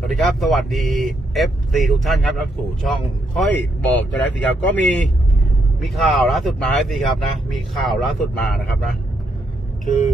สวัสดีครับ สวัสดี FC ทุกท่านครับรับสู่ช่องค่อยบอกจะได้สิครับ ก็มีมีข่าวล่าสุดมาให้สิครับนะ มีข่าวล่าสุดมานะครับนะ คือ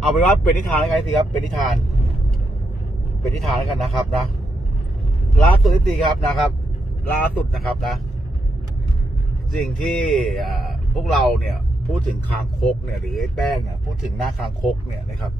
เอาเป็นว่าเป็นนิทานแล้วกันสิครับ เป็นนิทาน เป็นนิทานแล้วกันนะครับนะ ล่าสุดที่สิครับนะครับ ล่าสุดนะครับนะ สิ่งที่พวกเราเนี่ย พูดถึงคางคกเนี่ย หรือไอ้แป้งเนี่ยพูดถึงหน้าคางคกเนี่ยนะครับ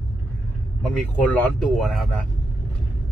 มันมีคนร้อนตัวนะครับนะ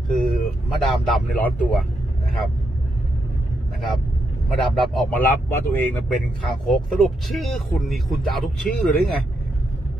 คือมาดามดำในร้อนตัวนะครับนะครับมาดามดำออกมารับว่าตัวเองเป็นคางคกสรุปชื่อคุณนี่คุณจะเอาทุกชื่อเลยหรือไง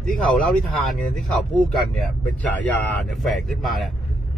ที่เขาเล่านิทานเนี่ยที่เขาพูดกันเนี่ย เป็นฉายาเนี่ยแฝงขึ้นมาเนี่ย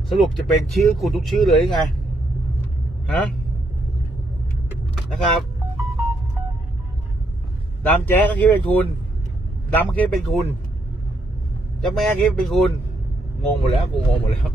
สรุปจะเป็นชื่อคุณทุกชื่อเลยไงฮะนะครับดำแจ๊กก็คิดเป็นคุณดำก็คิดเป็นคุณเจะแม่คิดเป็นคุณงงหมดแล้วกูงงหมดแล้ว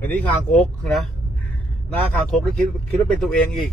อันนี้คางคกนะ หน้าคางคกที่คิดคิดว่าเป็นตัวเองอีก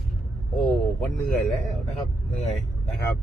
โอ้มันเหนื่อยแล้วนะครับ เหนื่อยนะครับ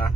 นะ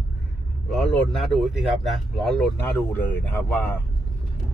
ร้อนรนน่าดูสิครับนะร้อนรนน่าดูเลยนะครับ ว่า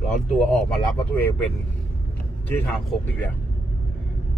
ร้อนตัวออกมารับว่าตัวเองเป็นชื่อคางคกอีกแล้ว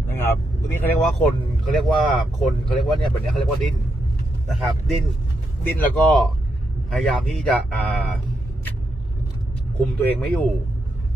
นะครับวันนี้เขาเรียกว่าคนเขาเรียกว่าคนเขาเรียกว่าเนี่ยแบบนี้เขาเรียกว่าดิ้นนะครับ ดิ้นดิ้นแล้วก็พยายามที่จะอ่า คุมตัวเองไม่อยู่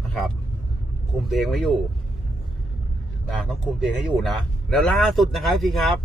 นะครับ คุมตัวเองไว้อยู่ นะต้องคุมตัวเองให้อยู่นะแล้วล่าสุดนะครับพี่ครับ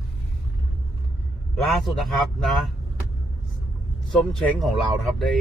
ล่าสุดนะครับนะส้มเช้งของเรานะครับได้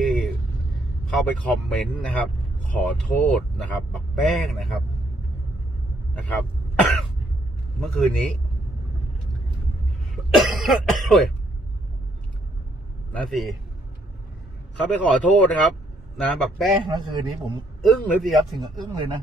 เข้าไปคอมเมนต์นะครับ ขอโทษนะครับบักแป้งนะครับนะครับ เมื่อคืนนี้โอ้ยนะสิเขาไปขอโทษนะครับ นะบักแป้งเมื่อคืนนี้ผม อึ้งเลยสิครับถึงกับอึ้งเลยนะ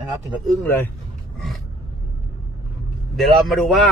นะครับ ถึงกับอึ้งเลย เดี๋ยวเรามาดูว่า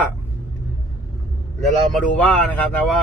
เดี๋ยวเรามาดูว่านะครับนะว่า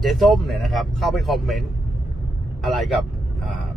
เจส้มเนี่ยนะครับ เข้าไปคอมเมนต์อะไรกับ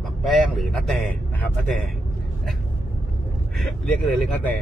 บักแป้งหรือน้าแต่นะครับน้าแต่เรียกเลยเรียกน้าแต่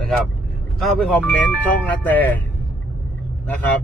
นะครับเข้าไปคอมเมนต์ช่องน้าแต่นะครับ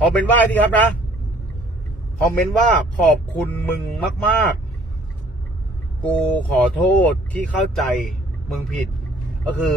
คอมเมนต์ว่าอะไรดีครับนะคอมเมนต์ว่าขอบคุณมึงมาก กูขอโทษที่เข้าใจมึงผิด ก็คือ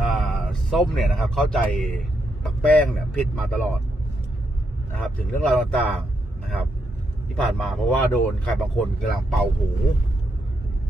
อ่าส้มเนี่ยนะครับ เข้าใจปักแป้งเนี่ยผิดมาตลอดนะครับ ถึงเรื่องราวต่างๆนะครับ ที่ผ่านมาเพราะว่าโดนใครบางคนกำลังเป่าหู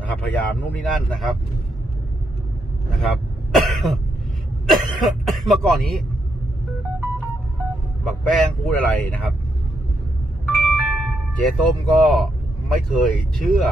นะครับ พยายามนู่นนี่นั่นนะครับนะครับเมื่อก่อนนี้ บักแป้งพูดอะไรนะครับ เจ๊ส้มก็ไม่เคยเชื่อ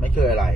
ไม่เคยอะไร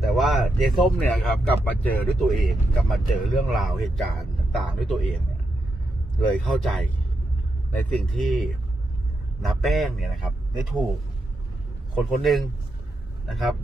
แต่ว่าเจส้มเนี่ยครับ กลับมาเจอด้วยตัวเอง กลับมาเจอเรื่องราวเหตุการณ์ต่างๆด้วยตัวเองเนี่ย เลยเข้าใจในสิ่งที่นาแป้งเนี่ยนะครับ ได้ถูกคนคนหนึ่งนะครับ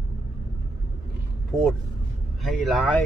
พูดให้ร้าย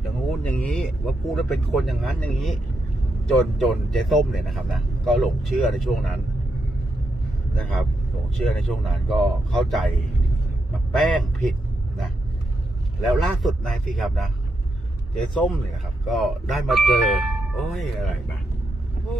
อย่างงู้นอย่างนี้ ว่าพูดแล้วเป็นคนอย่างนั้นอย่างนี้ จนจนเจ๊ส้มเนี่ยนะครับนะก็หลงเชื่อในช่วงนั้นนะครับ หลงเชื่อในช่วงนั้นก็เข้าใจ แบบแป้งผิดนะแล้วล่าสุดนายสิครับนะเจ๊ส้มเนี่ยนะครับ ก็ได้มาเจอ โอ้ยอะไรมาโอ้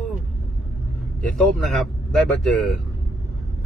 เจ๊ส้มนะครับ ได้มาเจอ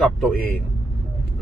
กับตัวเอง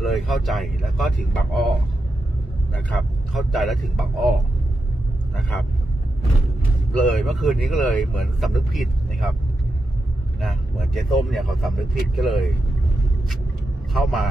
เลยเข้าใจแล้วก็ถึงบางอ้อนะครับ เข้าใจแล้วถึงบางอ้อนะครับ เลยเมื่อคืนนี้ก็เลยเหมือนสำนึกผิดนะครับนะเหมือนเจ๊ส้มเนี่ยเขาสำนึกผิดก็เลย เข้ามา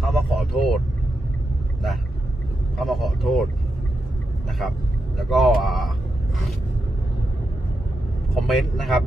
เข้ามาขอโทษนะเข้ามาขอโทษนะครับ แล้วก็คอมเมนต์นะครับ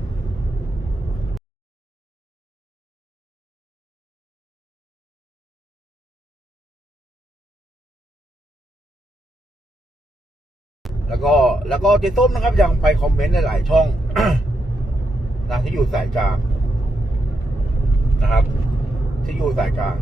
แล้วก็แล้วก็เจ๊ส้มนะครับยังไปคอมเมนต์ในหลายช่องนะที่อยู่สายกลางนะครับ ที่อยู่สายกลาง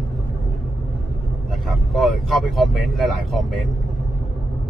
นะครับ ก็เข้าไปคอมเมนต์หลาย ๆ คอมเมนต์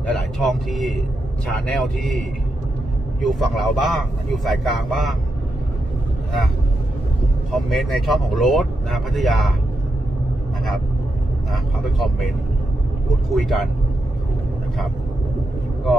หลาย ๆ ช่องที่ชาแนลที่อยู่ฝั่งเราบ้าง อยู่สายกลางบ้างนะคอมเมนต์ในช่องของโรสนะพัทยานะครับนะเข้าไปคอมเมนต์พูดคุยกันนะครับ ก็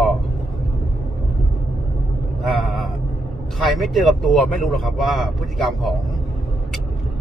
ใครไม่เจอกับตัวไม่รู้หรอกครับว่าพฤติกรรมของ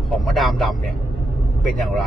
ของมาดามดำเนี่ยเป็นอย่างไร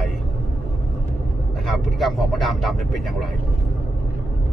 พฤติกรรมของมาดามดำเนี่ยเป็นอย่างไร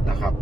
นะครับ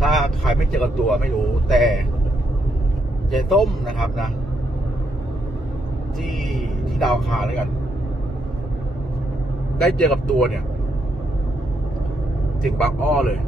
ถ้าใครไม่เจอกับตัวไม่รู้แต่เจต้มนะครับนะ ที่ที่ดาวคาแล้วกัน ได้เจอกับตัวเนี่ย ถึงบางอ้อเลย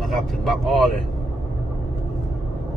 นะครับ ถึงบางอ้อเลย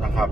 นะครับ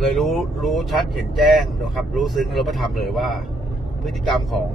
เลยรู้รู้ชัดเห็นแจ้งนะครับ รู้ซึ้งรู้ประทำเลยว่า พฤติกรรมของ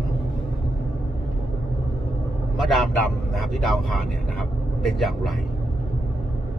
มาดามดำนะครับ ที่ดาวคารเนี่ยนะครับ เป็นอย่างไร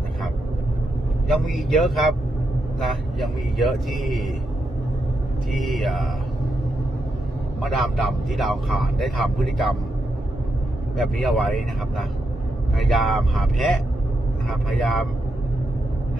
นะครับ ยังมีเยอะครับนะยังมีเยอะที่ที่มาดามดำที่ดาวคารได้ทำพฤติกรรม แบบนี้เอาไว้นะครับนะพยายามหาแพะนะครับพยายาม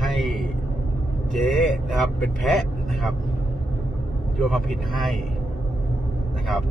ให้เจ๊นะครับ เป็นแพะนะครับโยนความผิดให้นะครับ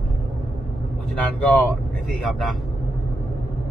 เพราะฉะนั้นก็ไอซีครับนะ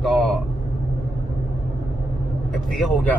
ก็เอฟซีก็คงจะ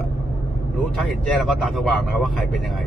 รู้ชัดเห็นแจ้งแล้วก็ตาสว่างนะครับว่าใครเป็นยังไง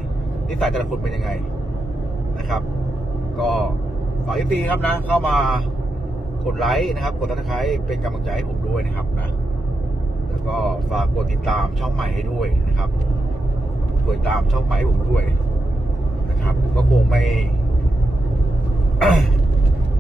นิสัยแต่ละคนเป็นยังไงนะครับ ก็ฝากเอฟซีครับนะ เข้ามากดไลค์นะครับ กดติดตามเป็นกำลังใจให้ผมด้วยนะครับนะ แล้วก็ฝากกดติดตามช่องใหม่ให้ด้วยนะครับกดติดตามช่องใหม่ผมด้วยนะครับ ก็คงไม่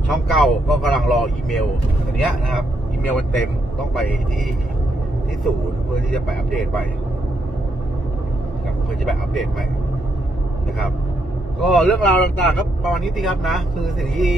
ช่องเก่าก็กำลังรออีเมลอันเนี้ยนะครับ เมลมันเต็มต้องไปที่ที่ศูนย์เพื่อที่จะไปอัปเดตไปนะครับเพื่อจะไปอัปเดตไปนะครับ ก็เรื่องราวต่างๆ ครับประมาณนี้สิครับนะ คือสิ่งที่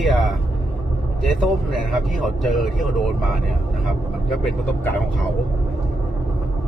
เจ๊ส้มเนี่ยนะครับ ที่เขาเจอที่เขาโดนมาเนี่ยนะครับ มันก็เป็นประสบการณ์ของเขา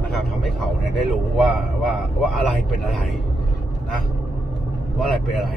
นะครับทำให้เขาเนี่ยได้รู้ว่าว่าว่าอะไรเป็นอะไรนะ ว่าอะไรเป็นอะไร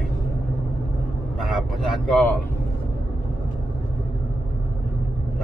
นะครับ เพราะฉะนั้นก็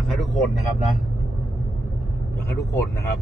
ากให้ทุกคนนะครับนะอยากให้ทุกคนนะครับ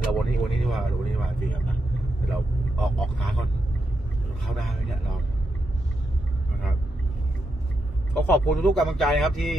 เราวันนี้วันนี้ที่ว่าวันนี้ที่ว่าจริงครับนะเดี๋ยวเราออกออกท้าก่อนเข้าได้เนี่ยเรานะครับก็ขอบคุณทุกกำลังใจนะครับที่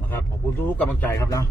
นะครับขอบคุณทุกกำลังใจครับนะ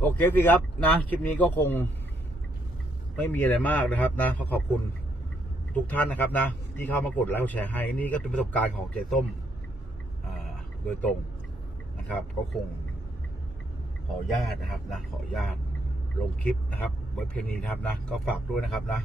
โอเคสิครับนะคลิปนี้ก็คงไม่มีอะไรมากนะครับนะขอขอบคุณ ทุกท่านนะครับนะ ที่เข้ามากดไลค์แชร์ให้นี่ก็เป็นประสบการณ์ของเจต้มอ่าโดยตรงนะครับ ก็คงขออนุญาตนะครับนะขออนุญาตลงคลิปนะครับไว้เพียงนี้นะครับนะ ก็ฝากด้วยนะครับนะ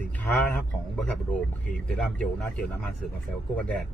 สินค้านะครับของบริษัทบโดมครีมเซรั่มเจลหน้าเจลน้ำมันเสือกันแซลโก้กันแดด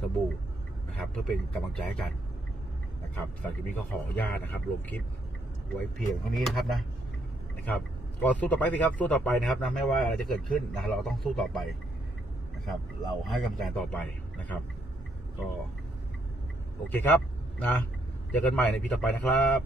สบู่นะครับ เพื่อเป็นกำลังใจให้กันนะครับสำหรับคลิปนี้ก็ขออนุญาตนะครับลงคลิปไว้เพียงเท่านี้นะครับนะนะครับ ก็สู้ต่อไปสิครับสู้ต่อไปนะครับนะไม่ว่าอะไรจะเกิดขึ้นนะเราต้องสู้ต่อไปนะครับ เราให้กำลังใจต่อไปนะครับ ก็ โอเคครับนะเจอกันใหม่ในพีต่อไปนะครับ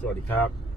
สวัสดีครับ